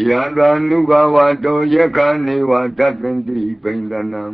ယတာနုဘဝတောယက္ခနေဝတတ္တံတိပိန္ဒနံ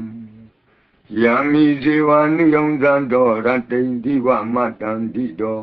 ယံမိဇေဝနုယုံဇံတောရတ္တိတိဝမတ္တံတိတော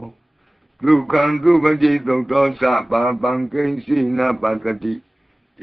ဒုက္ခံဒုပတိသုတ်သောသဘာပံကိဉ္စီနပတတိ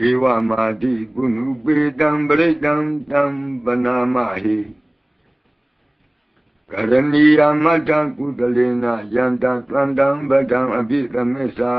ဧဝမာတိပုဏုပေတံပရိတံတံပနာမဟိကရဏီယမတ္တကုတလေနယန္တသန္တံဗဒံအပိသမစ္စာ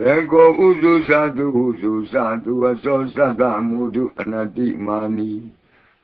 လေကိုဥစုသာတုဟုစုသာတုအစောသတ္တမုဒုအနတိမာနီ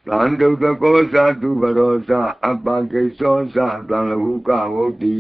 သံဒုတကောသာတုဘရောသာအပ္ပကိသောသာသံလဟုကဝုတ်တိ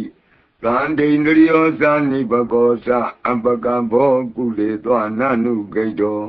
သံဒိန္ဒရိယောသာနိပကောသာအပ္ပကဘောကုလေသောနနုဂိတော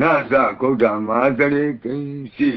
နသဂௌတမာသရေကိစီ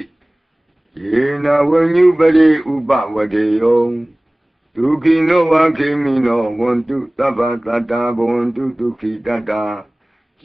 ယေနဝညုပရိဥပဝတေယော ဒုခိနောဝခေမိနောဝန္တုသဗ္ဗတတ္တာဘဝန္တုဒုခိတတ္တာ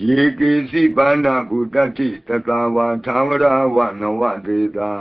ယေကေစီပါဏကုတတ္တိတတဝါသာဝရဝနဝတေတာ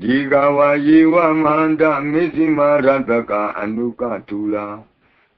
ဒီကဝါယေဝမန္တမေဇိမာရတကအနုကတူလာ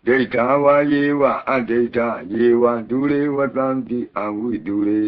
ဒိဋ္ဌာဝါယေဝအဒိဋ္ဌယေဝဒုရေဝတံတိအဝိဒုရေ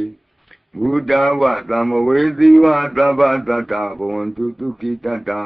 ဘုဒ္ဓဝသမဝေသီဝသဗ္ဗတတ္တာဘဝန္တုဒုခိတတ္တာ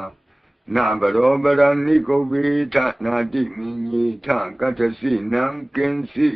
နာဘရောပရဏိကုပိထနာတိမိညေထကတ္တစီနံကင်စီ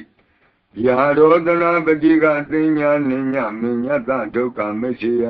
ယာရောတနာပတိကသိညာနိညာမိညတဒုက္ခမရှိယ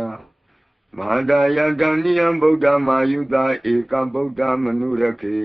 မဟာဒယတဏိယံဗုဒ္ဓမာယုတာဧကဗုဒ္ဓမနုရခေ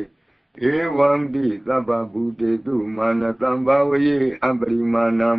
ဧဝံပိသဗ္ဗဗုတေတုမာနတံဘာဝယေအပရိမာဏံ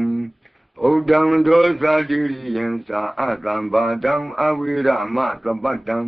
ဩဒံဒောသတိရိယံသာအတံဘာတံအဝိရမသပ္ပတံ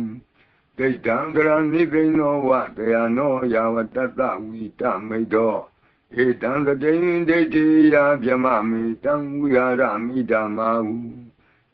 ဒိဋ္ဌံကရဏိသိနောဝတယနောယာဝတတဝိတမိတောဧတံတတိန်ဒိဋ္ဌိယာဗျမမိတံဝိဟာရမိဓမ္မာဟု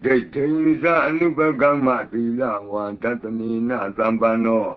ဒိဋ္ဌိသအနုပကမ္မသီလဝါတတနိနသံပန္နော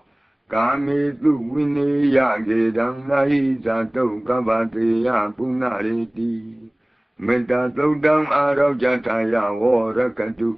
ကာမေတုဝိနေယကေတံနာဟိဇာတုကဗ္ဗတေယပုဏ္ဏရေတိမေတ္တာသုတ်တံအာရောကြထာယဝရကတု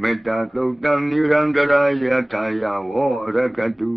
မေတ္တာသုတ်တံနိရန္တရာယထာယဝရကတု